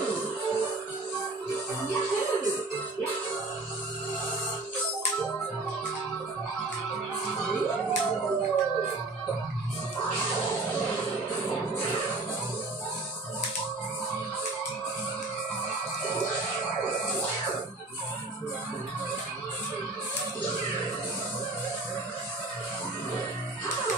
Woo!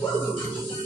One would.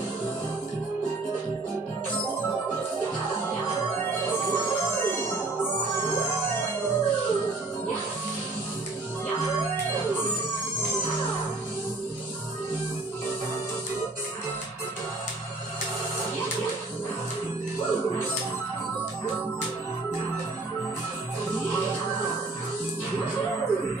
Thank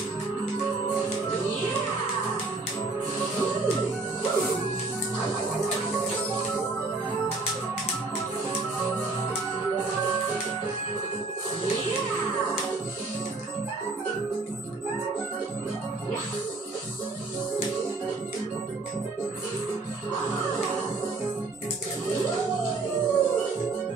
you.